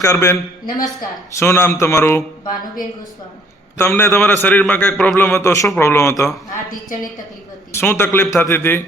નમસ્કાર બેન. નમસ્કાર. શું નામ તમારું? ભાનુબેન ગોસ્વામી. તમને તમારા શરીરમાં કંઈક પ્રોબ્લેમ હતો? શું પ્રોબ્લેમ હતો? આ ઢીચણની તકલીફ હતી. શું તકલીફ થતી હતી?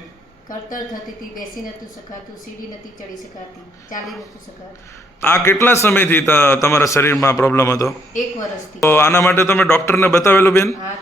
કળતર થતી હતી બેસી નતું શકાતું સીડી નથી ચડી શકાતી ચાલી નતું શકાતું. આ કેટલા સમયથી તમારા શરીરમાં પ્રોબ્લેમ હતો? એક વર્ષથી. તો આના માટે તમે ડૉક્ટરને બતાવેલું બેન? આ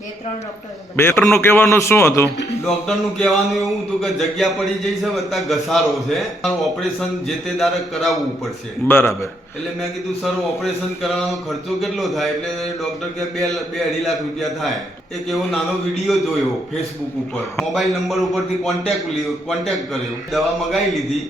બે ત્રણ ડોક્ટર બે ત્રણનું કહેવાનું શું હતું? ડોક્ટરનું કહેવાનું એવું હતું કે જગ્યા પડી જઈ છે વત્તા ઘસારો છે. ઓપરેશન જે તે દારે કરાવવું પડશે. બરાબર. એટલે મેં કીધું સર ઓપરેશન કરાવવાનો ખર્ચો કેટલો થાય? એટલે ડોક્ટર કે બે બે અઢી લાખ રૂપિયા થાય. એક એવો નાનો વીડિયો જોયો ફેસબુક ઉપર. મોબાઈલ નંબર ઉપરથી કોન્ટેક્ટ લીધો કોન્ટેક્ટ કર્યો. દવા મગાવી લીધી.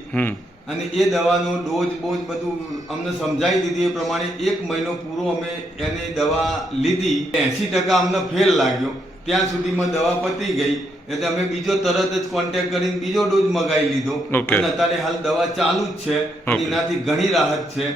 અને એ દવાનો ડોઝ બોઝ બધું અમને સમજાવી દીધી. એ પ્રમાણે એક મહિનો પૂરો અમે એને દવા લીધી. એસી ટકા અમને ફેલ લાગ્યો. ત્યાં સુધીમાં દવા પતી ગઈ. એટલે અમે બીજો તરત જ કોન્ટેક્ટ કરીને બીજો ડોઝ મગાવી લીધો. અને અત્યારે હાલ દવા ચાલુ જ છે. એનાથી ઘણી રાહત છે.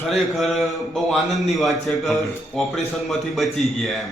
ખરેખર બહુ આનંદની વાત છે કે ઓપરેશનમાંથી બચી ગયા એમ.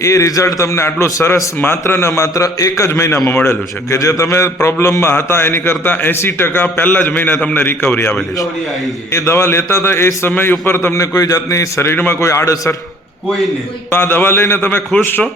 એ રિઝલ્ટ તમને આટલું સરસ માત્ર ને માત્ર એક જ મહિનામાં મળેલું છે કે જે તમે પ્રોબ્લેમમાં હતા એની કરતાં એસી ટકા પહેલા જ મહિને તમને રિકવરી આવેલી છે. એ દવા લેતા હતા એ સમય ઉપર તમને કોઈ જાતની શરીરમાં કોઈ આડઅસર? કોઈને તો આ દવા લઈને તમે ખુશ છો?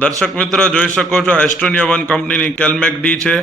દર્શક મિત્રો જોઈ શકો છો એસ્ટોનિયા વન કંપનીની કેલમેક ડી છે.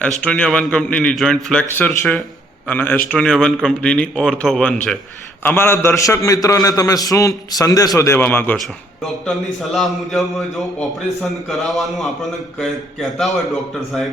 એસ્ટોનિયા વન કંપનીની જોઈન્ટ ફ્લેક્સર છે અને એસ્ટોનિયા વન કંપનીની ઓર્થો વન છે. અમારા દર્શક મિત્રોને તમે શું સંદેશો દેવા માંગો છો? ડોક્ટરની સલાહ મુજબ જો ઓપરેશન કરાવવાનું આપણને કહે- કહેતા હોય ડોક્ટર સાહેબ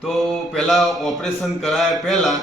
તો પહેલા ઓપરેશન કરાયા પહેલા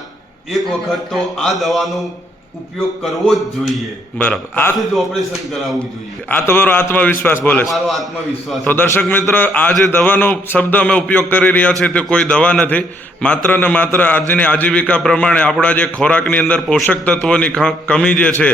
એક વખત તો આ દવાનો ઉપયોગ કરવો જ જોઈએ. બરાબર. આ જ ઓપરેશન કરાવવું જોઈએ. આ તમારો આત્મવિશ્વાસ બોલે છે. મારો આત્મવિશ્વાસ તો દર્શક મિત્ર આ જે દવાનો શબ્દ અમે ઉપયોગ કરી રહ્યા છીએ તે કોઈ દવા નથી. માત્ર ને માત્ર આજની આજીવિકા પ્રમાણે આપણા જે ખોરાકની અંદર પોષક તત્વોની કમી જે છે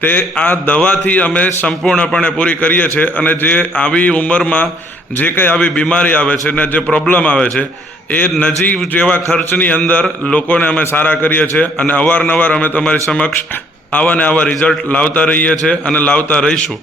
તે આ દવાથી અમે સંપૂર્ણપણે પૂરી કરીએ છીએ અને જે આવી ઉંમરમાં જે કંઈ આવી બીમારી આવે છે ને જે પ્રોબ્લેમ આવે છે, એ નજીક જેવા ખર્ચની અંદર લોકોને અમે સારા કરીએ છીએ અને અવારનવાર અમે તમારી સમક્ષ આવા ને આવા રિઝલ્ટ લાવતા રહીએ છીએ અને લાવતા રહીશું.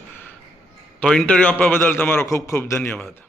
તો ઇન્ટરવ્યૂ આપવા બદલ તમારો ખૂબ ખૂબ ધન્યવાદ.